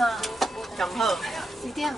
啊？刚好，几点？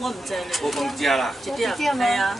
我唔知呢。我放假啦，几点？几点吗系啊。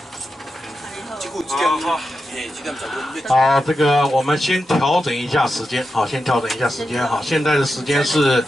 这个我们先调整一下时间，好，先调整一下时间，好，现在的时间是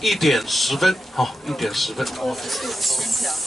一点十分，好，一点十分。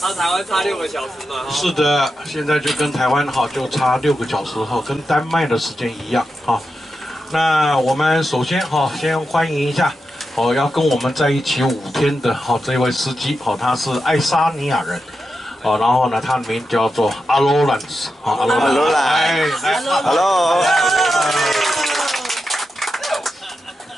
他台湾差六个小时嘛，是的，现在就跟台湾好就差六个小时哈，跟丹麦的时间一样哈。那我们首先哈先欢迎一下，哦要跟我们在一起五天的哦这位司机，哦他是爱沙尼亚人，哦然后呢他的名叫做阿罗兰斯，好阿罗兰，阿罗兰哎来 Hello，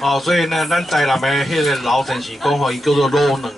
哦所以呢咱台南的迄个老先生讲吼，伊叫做罗能。啦。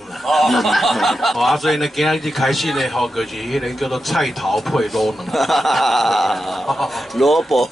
哦啊，所以呢，今日一开始呢，吼，就是迄个叫做菜头配罗能。萝卜，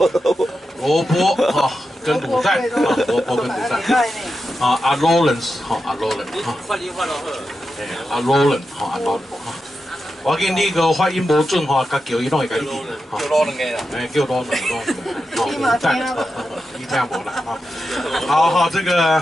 萝卜哈跟卤蛋。啊，萝卜跟卤蛋啊，阿哈，阿 Lawrence 哈，换音换到好。哎，阿 Lawrence 哈，阿 Lawrence 哈。我见你个发音无准哈，甲叫伊拢会甲你记哈就。攞兩個啦。哎，叫 Lawrence 蛋，你听无啦哈。好好，这个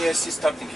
Yes, it's starting.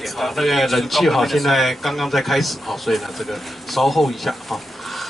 好，这个冷气哈，现在刚刚在开始哈，所以呢，这个稍后一下哈。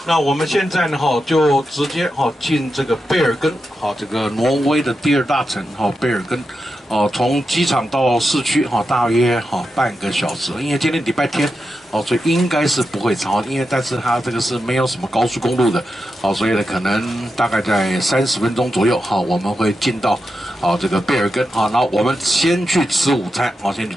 那我们现在呢哈，就直接哈进这个贝尔根，哈，这个挪威的第二大城哈，贝尔根，哦，从机场到市区哈，大约哈半个小时，因为今天礼拜天，哦，所以应该是不会超，因为但是它这个是没有什么高速公路的，好，所以呢，可能大概在三十分钟左右哈，我们会进到。好，这个贝尔根啊，然后我们先去吃午餐，好，先去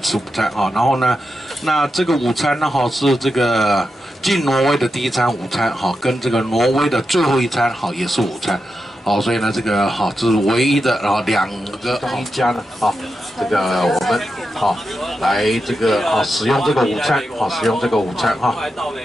吃午餐啊，然后呢，那这个午餐呢，哈，是这个进挪威的第一餐午餐，好，跟这个挪威的最后一餐，好，也是午餐，好，所以呢，这个好，这是唯一的，然后两个一家呢，好，这个我们好来这个好使用这个午餐，好，使用这个午餐哈。快到未？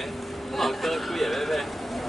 哦，哥佢也要買。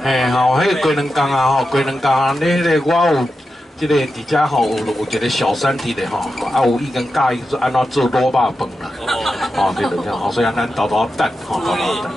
嘿，吼，迄个龟苓膏啊，吼，龟苓膏啊，你迄个我有，即个伫遮吼有有一个小山体的吼，啊有已经教伊做安怎做卤肉饭啦，哦，对对对，吼，所以咱豆豆蛋，吼，豆豆蛋。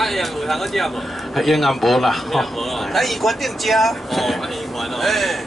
啊，人有通去食無？吼，应该无啦，吼，無啊。咱一关定家，哦，安尼款哦。哎。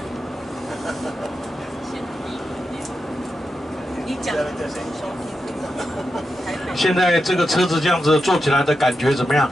现在这个车子这样子坐起来的感觉怎么样？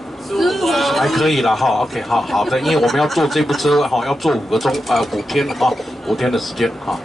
还可以了哈，OK，好好的，因为我们要坐这部车哈，要坐五个钟，呃，五天哈，五天的时间哈。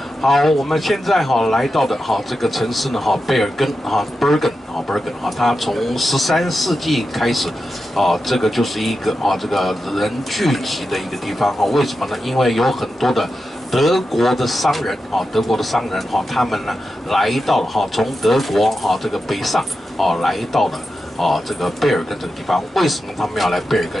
好，我们现在哈来到的哈这个城市呢哈贝尔根哈 Bergen 哈 Bergen 哈，它从十三世纪开始啊，这个就是一个啊这个人聚集的一个地方哈。为什么呢？因为有很多的德国的商人啊，德国的商人哈，他们呢来到了哈，从德国哈这个北上啊来到了。啊，这个贝尔根这个地方，为什么他们要来贝尔根？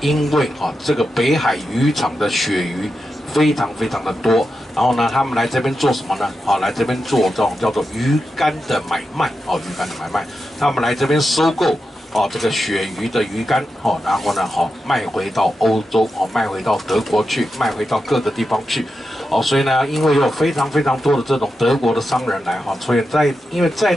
因为哈、这个北海渔场的鳕鱼非常非常的多。然后呢，他们来这边做什么呢？好、来这边做这种叫做鱼竿的买卖。哦，鱼竿的买卖，他们来这边收购哦这个鳕鱼的鱼竿。哦，然后呢，好、卖回到欧洲，哦，卖回到德国去，卖回到各个地方去。哦，所以呢，因为有非常非常多的这种德国的商人来哈、所以在因为在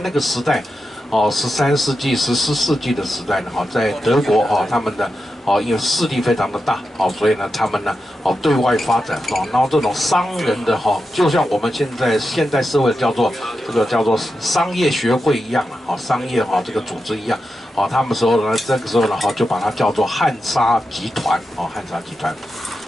那个时代。哦，十三世纪、十四世纪的时代呢，哈，在德国哈，他们的哦，因为势力非常的大，哦，所以呢，他们呢，哦，对外发展，哦，然后这种商人的哈，就像我们现在现代社会叫做这个叫做商业学会一样了，哈，商业哈这个组织一样，哦，他们时候呢，这个时候呢，哈，就把它叫做汉莎集团，哦，汉莎集团。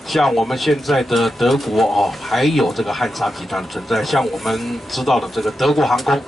像我们现在的德国哦，还有这个汉莎集团存在。像我们知道的这个德国航空，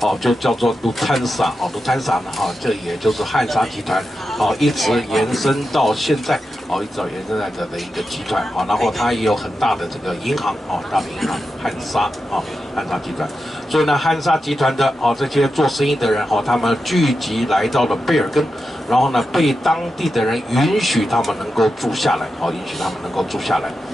哦，就叫做卢坦萨，哦，卢坦萨呢，哈、这也就是汉莎集团，哦，一直延伸到现在，哦，一直延伸在这的一个集团，哦，然后它也有很大的这个银行，哦，大的银行汉莎，哦，汉莎集团。所以呢，汉莎集团的哦这些做生意的人，哦，他们聚集来到了贝尔根，然后呢，被当地的人允许他们能够住下来，哦，允许他们能够住下来。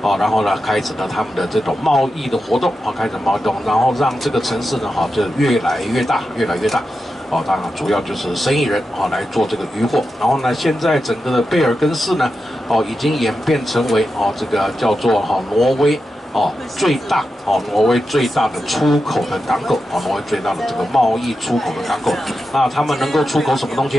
哦，然后呢，开始了他们的这种贸易的活动，啊，开始贸易活动，然后让这个城市呢，哈，就越来越大，越来越大。哦，当然主要就是生意人啊来做这个渔获，然后呢，现在整个的贝尔根市呢，哦，已经演变成为哦这个叫做哈挪威哦最大哦挪威最大的出口的港口哦挪威最大的这个贸易出口的港口。那他们能够出口什么东西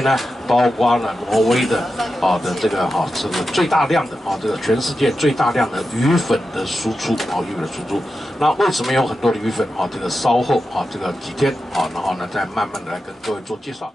呢？包括了挪威的啊的这个哈这个最大量的啊这个全世界最大量的鱼粉的输出啊鱼粉的输出。那为什么有很多的鱼粉啊？这个稍后啊这个几天啊，然后呢再慢慢的来跟各位做介绍。